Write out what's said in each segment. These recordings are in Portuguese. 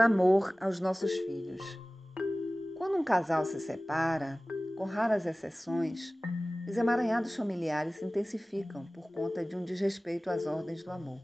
amor aos nossos filhos. Quando um casal se separa, com raras exceções, os emaranhados familiares se intensificam por conta de um desrespeito às ordens do amor.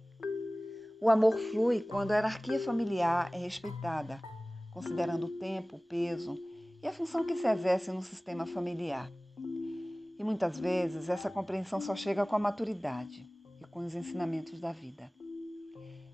O amor flui quando a hierarquia familiar é respeitada, considerando o tempo, o peso e a função que se exerce no sistema familiar. E muitas vezes essa compreensão só chega com a maturidade e com os ensinamentos da vida.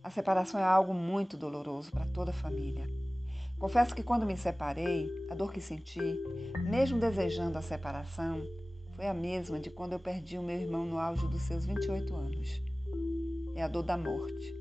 A separação é algo muito doloroso para toda a família. Confesso que quando me separei, a dor que senti, mesmo desejando a separação, foi a mesma de quando eu perdi o meu irmão no auge dos seus 28 anos. É a dor da morte.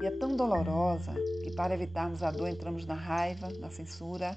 E é tão dolorosa que, para evitarmos a dor, entramos na raiva, na censura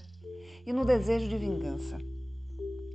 e no desejo de vingança.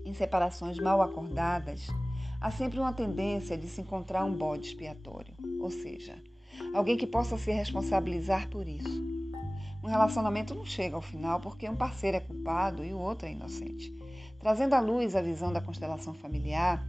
Em separações mal acordadas, há sempre uma tendência de se encontrar um bode expiatório, ou seja, alguém que possa se responsabilizar por isso. Um relacionamento não chega ao final porque um parceiro é culpado e o outro é inocente. Trazendo à luz a visão da constelação familiar,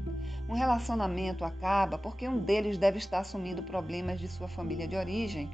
um relacionamento acaba porque um deles deve estar assumindo problemas de sua família de origem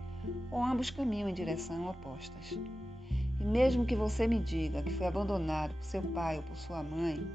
ou ambos caminham em direção opostas. E mesmo que você me diga que foi abandonado por seu pai ou por sua mãe,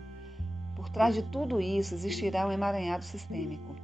por trás de tudo isso existirá um emaranhado sistêmico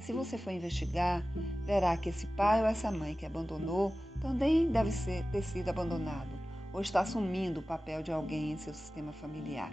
se você for investigar, verá que esse pai ou essa mãe que abandonou também deve ser, ter sido abandonado ou está assumindo o papel de alguém em seu sistema familiar.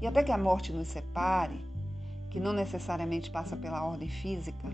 E até que a morte nos separe, que não necessariamente passa pela ordem física,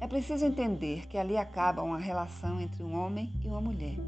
é preciso entender que ali acaba uma relação entre um homem e uma mulher.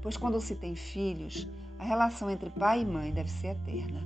Pois quando se tem filhos, a relação entre pai e mãe deve ser eterna,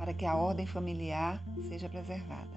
para que a ordem familiar seja preservada.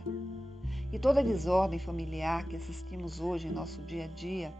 E toda desordem familiar que assistimos hoje em nosso dia a dia,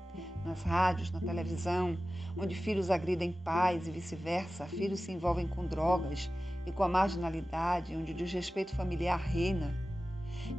nas rádios, na televisão, onde filhos agridem pais e vice-versa, filhos se envolvem com drogas e com a marginalidade, onde o desrespeito familiar reina,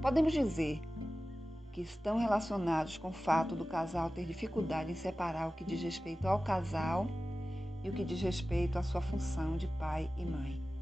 podemos dizer que estão relacionados com o fato do casal ter dificuldade em separar o que diz respeito ao casal e o que diz respeito à sua função de pai e mãe.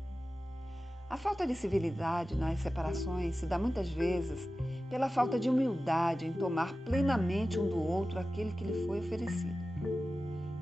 A falta de civilidade nas separações se dá muitas vezes pela falta de humildade em tomar plenamente um do outro aquele que lhe foi oferecido.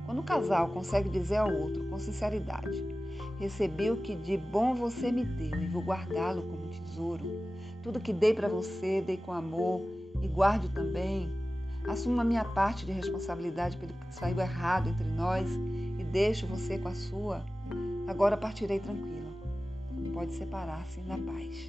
Quando o casal consegue dizer ao outro com sinceridade: Recebi o que de bom você me deu e vou guardá-lo como tesouro. Tudo que dei para você, dei com amor e guarde também. Assumo a minha parte de responsabilidade pelo que saiu errado entre nós e deixo você com a sua. Agora partirei tranquilo pode separar-se na paz.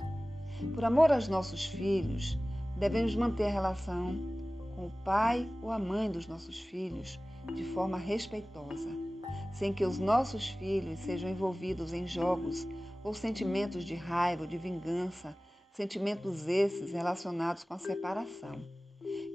Por amor aos nossos filhos, devemos manter a relação com o pai ou a mãe dos nossos filhos de forma respeitosa, sem que os nossos filhos sejam envolvidos em jogos ou sentimentos de raiva ou de vingança, sentimentos esses relacionados com a separação,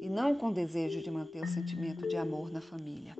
e não com o desejo de manter o sentimento de amor na família.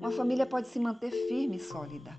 Uma família pode se manter firme e sólida,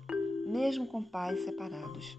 mesmo com pais separados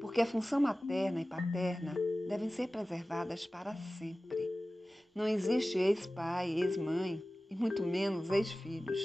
porque a função materna e paterna devem ser preservadas para sempre. Não existe ex-pai, ex-mãe e muito menos ex-filhos.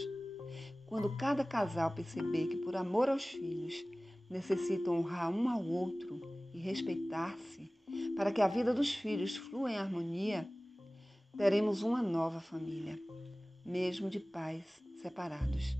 Quando cada casal perceber que, por amor aos filhos, necessitam honrar um ao outro e respeitar-se, para que a vida dos filhos flua em harmonia, teremos uma nova família, mesmo de pais separados.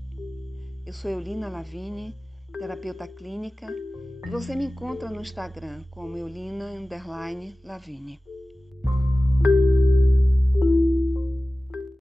Eu sou Eulina Lavigne terapeuta clínica, e você me encontra no Instagram como Eulina Lavigne.